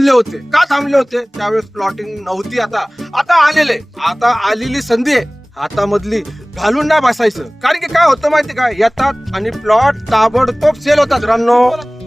थांबले होते. का थांबले होते? त्यावेळेस प्लॉटिंग नव्हती आता. आता आलेले. आता आलेली संधी आहे. हातामधली. घालून नाही बसायचं. कारण की काय होतं माहिती का? येतात आणि प्लॉट ताबडतोब सेल होतात. रानो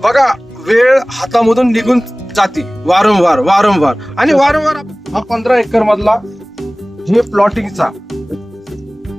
बघा वेळ हातामधून निघून जाते. वारंवार वारंवार. आणि वारंवार हा पंधरा एकर मधला हे प्लॉटिंगचा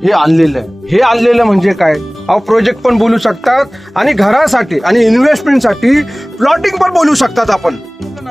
हे आणलेलं आहे. हे आणलेलं म्हणजे काय? अहो प्रोजेक्ट पण बोलू शकतात आणि घरासाठी आणि इन्व्हेस्टमेंटसाठी प्लॉटिंग पण बोलू शकतात आपण.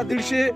दीडशे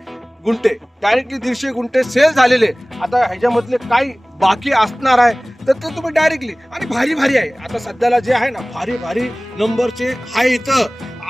गुंठे. डायरेक्टली दीडशे गुंठे सेल झालेले. आता ह्याच्यामधले काही बाकी असणार आहे तर ते तुम्ही डायरेक्टली आणि भारी भारी आहे. आता सध्याला जे आहे ना भारी भारी नंबरचे आहे इथं.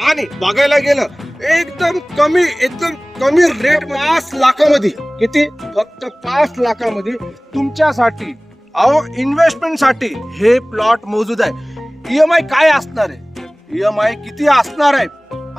आणि बघायला गेलं एकदम कमी एकदम कमी रेट पाच लाखामध्ये. किती? फक्त पाच लाखामध्ये. तुमच्यासाठी अहो इन्व्हेस्टमेंटसाठी हे प्लॉट मोजूद आहे. ई एम आय काय असणार आहे? ई एम आय किती असणार आहे?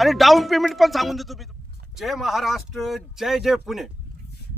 आणि डाऊन पेमेंट पण सांगून देतो मी. जय महाराष्ट्र जय जय पुणे.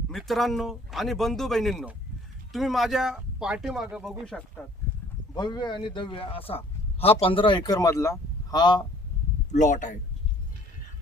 मित्रांनो आणि बंधू बहिणींनो तुम्ही माझ्या पाठीमागं बघू शकतात. भव्य आणि दव्य असा हा पंधरा एकरमधला हा प्लॉट आहे.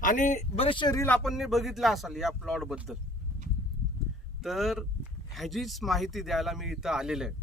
आणि बरेचसे रील आपण बघितलं असाल या प्लॉटबद्दल तर ह्याचीच माहिती द्यायला मी इथं आलेलं आहे.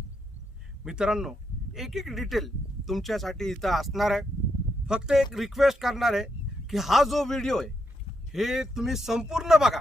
मित्रांनो एक एक डिटेल तुमच्यासाठी इथं असणार आहे. फक्त एक रिक्वेस्ट करणार आहे की हा जो व्हिडिओ आहे हे तुम्ही संपूर्ण बघा.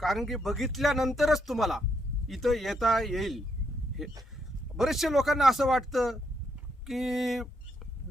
कारण की बघितल्यानंतरच तुम्हाला इथं येता येईल. हे बरेचशे लोकांना असं वाटतं की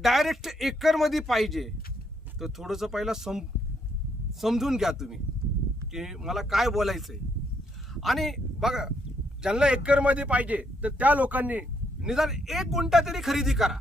डायरेक्ट एकरमध्ये पाहिजे. तर थोडंसं पहिलं सम समजून घ्या तुम्ही की मला काय बोलायचं आहे आणि बघा ज्यांना एकरमध्ये पाहिजे तर त्या लोकांनी निदान एक गुंठा तरी खरेदी करा.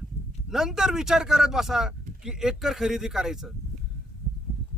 नंतर विचार करत बसा की एकर खरेदी करायचं.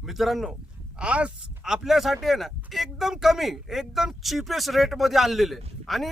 मित्रांनो आज आपल्यासाठी आहे ना एकदम कमी एकदम चिपेस्ट रेटमध्ये आणलेले. आणि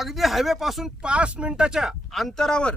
अगदी हायवेपासून पाच मिनिटाच्या अंतरावर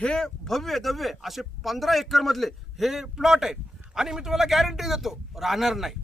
हे भव्य दव्य असे पंधरा एकरमधले हे प्लॉट आहेत. आणि मी तुम्हाला गॅरंटी देतो राहणार नाही.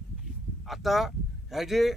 आता ह्या जे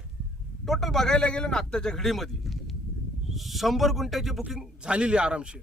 टोटल बघायला गेलं ना आत्ताच्या घडीमध्ये शंभर गुंठ्याची बुकिंग झालेली आहे आरामशीर.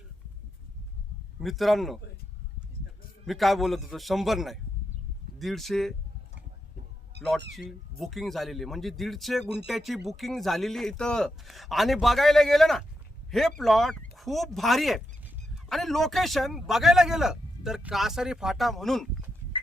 मित्रांनो मी काय बोलत होतो शंभर नाही दीडशे प्लॉटची बुकिंग झालेली म्हणजे दीडशे गुंठ्याची बुकिंग झालेली इथं. आणि बघायला गेलं ना हे प्लॉट खूप भारी आहे. आणि लोकेशन बघायला गेलं तर कासारी फाटा म्हणून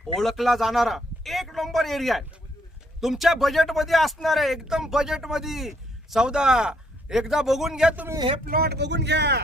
ओळखला जाणारा एक नंबर एरिया आहे. तुमच्या बजेटमध्ये असणार आहे एकदम बजेटमध्ये सौदा एकदा बघून घ्या तुम्ही हे प्लॉट बघून घ्या.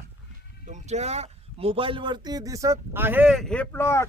तुमच्या मोबाईलवरती दिसत आहे हे प्लॉट.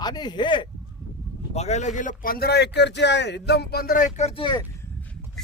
आणि हे बघायला गेलं पंधरा एकरचे आहे एकदम पंधरा एकरचे.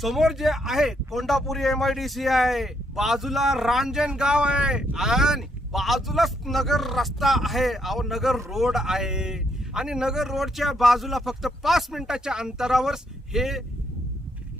समोर जे आहे Kondapuri M I D C आहे बाजूला रांजन गाव आहे आणि बाजूलाच नगर रस्ता आहे. अहो नगर रोड आहे. आणि नगर रोडच्या बाजूला फक्त पाच मिनिटाच्या अंतरावर हे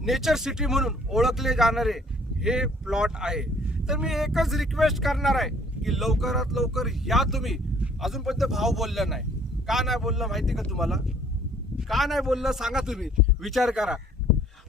नेचर सिटी म्हणून ओळखले जाणारे हे प्लॉट आहे. तर मी एकच रिक्वेस्ट करणार आहे की लवकरात लवकर या तुम्ही. अजूनपर्यंत भाव बोलला नाही. का नाही बोललं माहिती का तुम्हाला? का नाही बोललं सांगा तुम्ही विचार करा.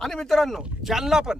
आणि मित्रांनो ज्यांना पण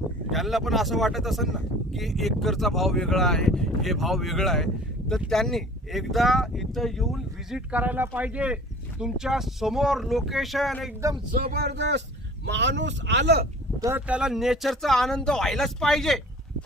ज्यांना पण असं वाटत असेल ना की एकरचा भाव वेगळा आहे हे भाव वेगळा आहे तर त्यांनी एकदा इथं येऊन व्हिजिट करायला पाहिजे. तुमच्यासमोर लोकेशन एकदम जबरदस्त माणूस आलं तर त्याला नेचरचा आनंद व्हायलाच पाहिजे.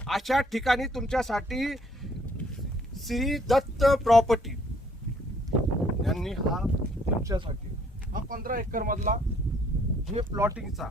अशा ठिकाणी तुमच्यासाठी श्री दत्त प्रॉपर्टी यांनी हा तुमच्यासाठी हा पंधरा एकर मधला हे प्लॉटिंगचा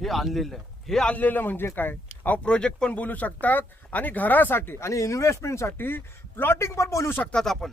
हे आणलेलं आहे. हे आणलेलं म्हणजे काय? अहो प्रोजेक्ट पण बोलू शकतात आणि घरासाठी आणि इन्व्हेस्टमेंटसाठी प्लॉटिंग पण बोलू शकतात आपण.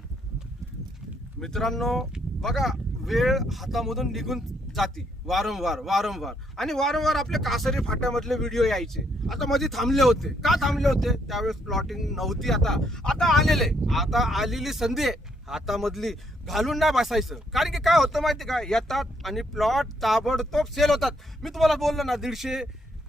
मित्रांनो बघा वेळ हातामधून निघून जाती. वारंवार वारंवार. आणि वारंवार आपल्या कासरी फाट्यामधले व्हिडिओ यायचे. आता मध्ये थांबले होते. का थांबले होते? त्यावेळेस प्लॉटिंग नव्हती आता. आता आलेले. आता आलेली संधी आहे. हातामधली. घालून नाही बसायचं. कारण की काय होतं माहिती का? येतात आणि प्लॉट ताबडतोब सेल होतात. मी तुम्हाला बोललो ना दीडशे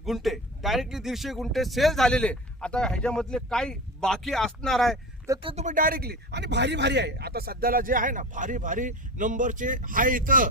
गुंठे. डायरेक्टली दीडशे गुंठे सेल झालेले. आता ह्याच्यामधले काही बाकी असणार आहे. तर ते तुम्ही डायरेक्टली आणि भारी भारी आहे. आता सध्याला जे आहे ना भारी भारी नंबरचे आहे इथं.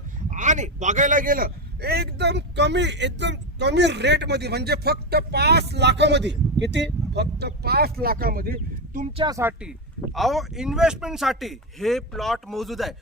आणि बघायला गेलं एकदम कमी एकदम कमी रेटमध्ये म्हणजे फक्त पाच लाखामध्ये. किती? फक्त पाच लाखामध्ये तुमच्यासाठी अहो इन्व्हेस्टमेंटसाठी हे प्लॉट मोजूद आहे.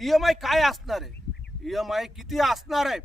ई एम आय काय असणार आहे? ई एम आय किती असणार आहे?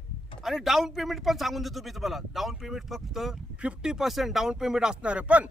आणि डाऊन पेमेंट पण सांगून देतो मी तुम्हाला. डाऊन पेमेंट फक्त फिफ्टी पर्सेंट डाऊन पेमेंट असणार आहे. पण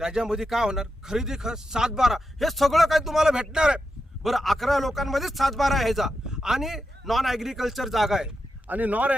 त्याच्यामध्ये काय होणार? खरेदी खर्च सात बारा हे सगळं काही तुम्हाला भेटणार आहे? बरं अकरा लोकांमध्येच सात बारा आहे ह्याचा. आणि नॉन ॲग्रिकल्चर जागा आहे. आणि नॉन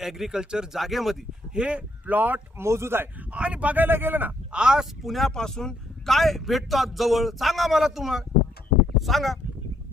ॲग्रिकल्चर जागेमध्ये हे प्लॉट मोजूद आहे. आणि बघायला गेलं ना आज पुण्यापासून काय भेटतो आज जवळ? सांगा मला तुम्हाला सांगा.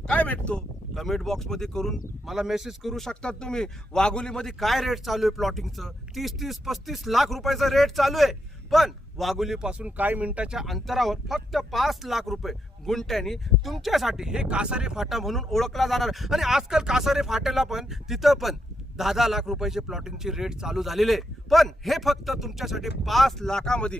काय भेटतो? कमेंट बॉक्समध्ये करून मला मेसेज करू शकतात तुम्ही. वाघोलीमध्ये काय रेट चालू आहे प्लॉटिंगचं तीस तीस पस्तीस लाख रुपयाचा रेट चालू आहे. पण वाघोलीपासून काही मिनिटाच्या अंतरावर फक्त पाच लाख रुपये गुंट्यानी तुमच्यासाठी हे कासारे फाटा म्हणून ओळखला जाणार. आणि आजकाल कासारे फाट्याला पण तिथं पण दहा दहा लाख रुपयाचे प्लॉटिंगचे रेट चालू झालेले. आहे. पण हे फक्त तुमच्यासाठी पाच लाखामध्ये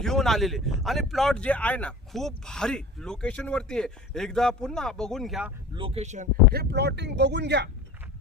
घेऊन आलेले. आणि प्लॉट जे आहे ना खूप भारी लोकेशनवरती आहे. एकदा पुन्हा बघून घ्या लोकेशन हे प्लॉटिंग बघून घ्या.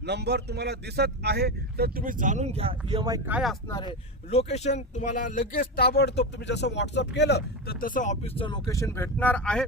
नंबर तुम्हाला दिसत आहे तर तुम्ही जाणून घ्या ई एम आय काय असणार आहे. लोकेशन तुम्हाला लगेच ताबडतोब तुम्ही जसं व्हॉट्सअप केलं तर तसं ऑफिसचं लोकेशन भेटणार आहे.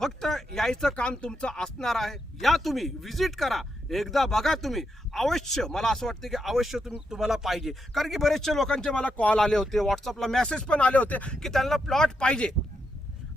फक्त यायचं काम तुमचं असणार आहे. या तुम्ही व्हिजिट करा. एकदा बघा तुम्ही. अवश्य मला असं वाटतं की अवश्य तुम्ही तुम्हाला पाहिजे. कारण की बरेचशे लोकांचे मला कॉल आले होते व्हॉट्सअपला मेसेज पण आले होते की त्यांना प्लॉट पाहिजे.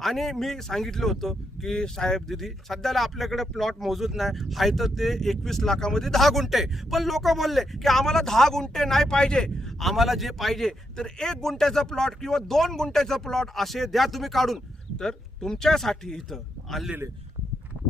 आणि मी सांगितलं होतं की साहेब दिदी सध्याला आपल्याकडे प्लॉट मोजूद नाही. आहे तर ते एकवीस लाखामध्ये दहा गुंठे. पण लोक बोलले की आम्हाला दहा गुंठे नाही पाहिजे. आम्हाला जे पाहिजे तर एक गुंठ्याचा प्लॉट किंवा दोन गुंठ्याचा प्लॉट असे द्या तुम्ही काढून. तर तुमच्यासाठी इथं आणलेले.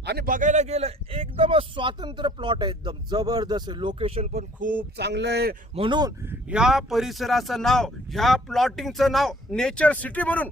आणि बघायला गेलं एकदम स्वातंत्र्य प्लॉट आहे एकदम. जबरदस्त आहे. लोकेशन पण खूप चांगलं आहे. म्हणून या परिसराचं नाव ह्या प्लॉटिंगचं नाव नेचर सिटी म्हणून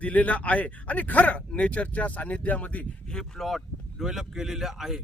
दिलेलं आहे. आणि खरं नेचरच्या सानिध्यामध्ये हे प्लॉट डेव्हलप केलेलं आहे.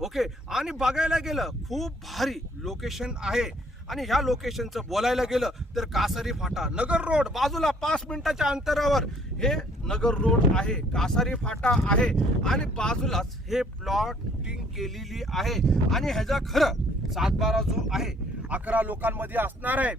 ओके आणि बघायला गेलं खूप भारी लोकेशन आहे. आणि ह्या लोकेशनचं बोलायला गेलं तर कासारी फाटा नगर रोड बाजूला पाच मिनिटाच्या अंतरावर हे नगर रोड आहे. कासारी फाटा आहे. आणि बाजूलाच हे प्लॉटिंग केलेली आहे. आणि ह्याचा खरं सातबारा जो आहे अकरा लोकांमध्ये असणार आहे.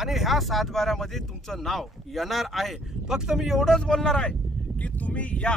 आणि ह्या सातबाऱ्यामध्ये तुमचं नाव येणार आहे. फक्त मी एवढंच बोलणार आहे की तुम्ही या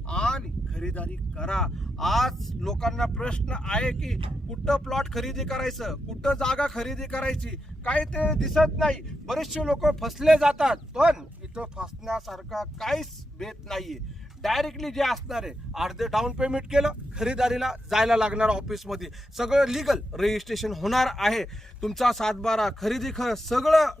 आणि खरेदारी करा. आज लोकांना प्रश्न आहे की कुठं प्लॉट खरेदी करायचं कुठं जागा खरेदी करायची काही ते दिसत नाही. बरेचसे लोक फसले जातात पण इथं फसण्यासारखा काहीच बेत नाहीये. डायरेक्टली जे असणार आहे अर्धे डाऊन पेमेंट केलं खरेदारीला जायला लागणार ऑफिसमध्ये सगळं लिगल रजिस्ट्रेशन होणार आहे. तुमचा सातबारा खरेदी खर सगळं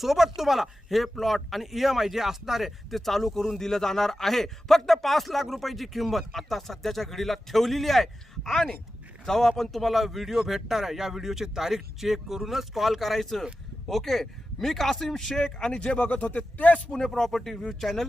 सोबत तुम्हाला हे प्लॉट आणि ई एम आय जे असणार आहे ते चालू करून दिलं जाणार आहे. फक्त पाच लाख रुपयाची किंमत आता सध्याच्या घडीला ठेवलेली आहे. आणि जेव्हा आपण तुम्हाला व्हिडिओ भेटणार आहे. या व्हिडिओची तारीख चेक करूनच कॉल करायचं. ओके मी कासिम शेख आणि जे बघत होते तेच पुणे प्रॉपर्टी व्ह्यू चॅनल